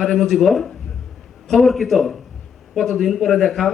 আরে মুজিবর খবর কি তোর? কতদিন পরে দেখা?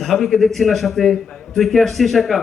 ভাবিকে দেখছি না সাথে। তুই কি আসছিস একা?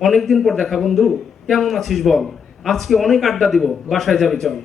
অনেকদিন পর দেখা বন্ধু। কেমন আছিস বল? আজকে অনেক আড্ডা দিব। বাসায় যাবি চল।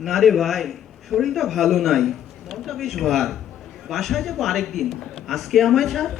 না রে ভাই শরীরটা ভালো নাই। মনটা বেশ ভার। বাসায় যাব আরেকদিন। আজকে আমায় ছাড়।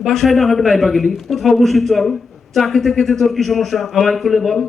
বাসায় না হবে নাই বাগিলি কোথাও বসি চল। চা খেতে খেতে তোর কি সমস্যা? আমায় খুলে বল।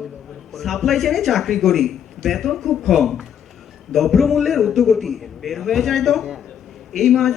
সাপ্লাই চেনে চাকরি করি। বেতন খুব কম। দ্রব্যমূল্যের উদ্যোগতি বের হয়ে যায় তো? এই মাস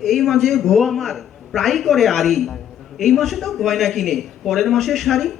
এই মাঝে বউ আমার প্রায় করে আরি। এই মাসে তো গয়না কিনে, পরের মাসে শাড়ি।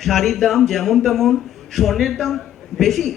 শাড়ির দাম যেমন তেমন, স্বর্ণের দাম বেশি।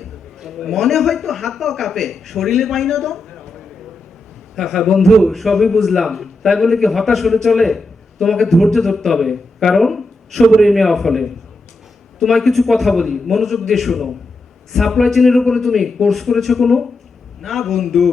মনে হয়তো হাত পাও কাঁপে, শরীরে পাই না তো? হ্যাঁ বন্ধু, সবই বুঝলাম। তাই বলে কি হতাশ হলে চলে? তোমাকে ধৈর্য ধরতে হবে। কারণ, সবরের মেয়ে অফলে তোমায় কিছু কথা বলি, মনোযোগ দিয়ে শোনো। সাপ্লাই চেনের উপরে তুমি কোর্স করেছ কোনো? না বন্ধু।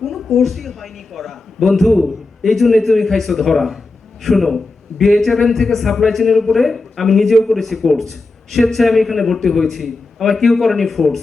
কোনো কোর্সই হয়নি করা। বন্ধু এই জন্যই তুমি খাইছো ধরা। শোনো বিএচআরএম থেকে সাপ্লাই চেনের উপরে আমি নিজেও করেছি কোর্স। স্বেচ্ছায় আমি এখানে ভর্তি হয়েছি। আমার কেউ করেনি ফোর্স।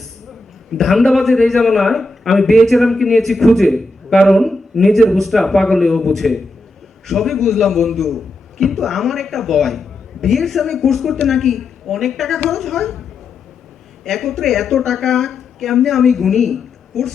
ধান্দাবাজের এই জামানায় আমি বিএইচআরএমকে নিয়েছি খুঁজে কারণ নিজের বুঝটা পাগলেও বুঝে। সবই বুঝলাম বন্ধু। কিন্তু আমার একটা ভয় বিয়ের সামনে কোর্স করতে নাকি অনেক টাকা খরচ হয়? একত্রে এত টাকা কেমনে আমি গুনি?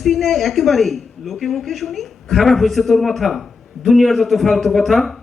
ফি নেয় একেবারেই। লোকে মুখে শুনি। খারাপ হয়েছে তোর মাথা। দুনিয়ার যত ফালতু কথা,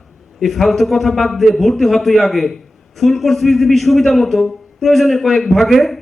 এই ফালতু কথা বাদ দিয়ে ভর্তি হ তুই আগে। ফুল কোর্স দিবি সুবিধা মতো। প্রয়োজনে কয়েক ভাগে,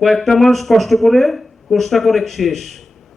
কয়েকটা মাস কষ্ট করে কোর্সটা করে শেষ।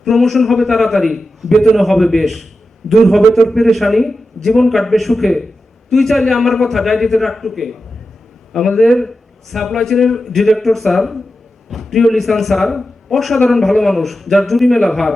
প্রমোশন হবে তাড়াতাড়ি, বেতনও হবে বেশ। দূর হবে তোর পেরেশানি, জীবন কাটবে সুখে। তুই চাইলে আমার কথা ডায়েরিতে রাখটুকে আমাদের সাপ্লাই চেনের ডিরেক্টর স্যার প্রিয় লিসান স্যার অসাধারণ ভালো মানুষ যার জুড়ি মেলা ভার।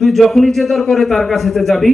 তুই যখনই যে দর করে তার কাছেতে যাবি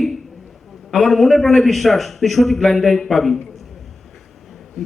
আমার মনে প্রাণে বিশ্বাস তুই সঠিক লাইনটাই পাবি।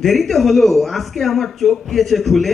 দেরিতে হলো আজকে আমার চোখ গিয়েছে খুলে।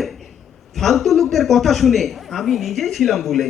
ফালতু লোকদের কথা শুনে আমি নিজেই ছিলাম ভুলে।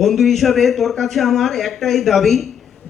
বন্ধু হিসাবে তোর কাছে আমার একটাই দাবি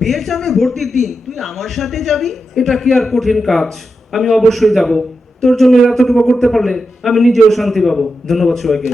বিয়ের চামে ভর্তির দিন তুই আমার সাথে যাবি? এটা কি আর কঠিন কাজ? আমি অবশ্যই যাব। তোর জন্য এতটুকু করতে পারলে আমি নিজেও শান্তি পাবো। ধন্যবাদ সবাইকে।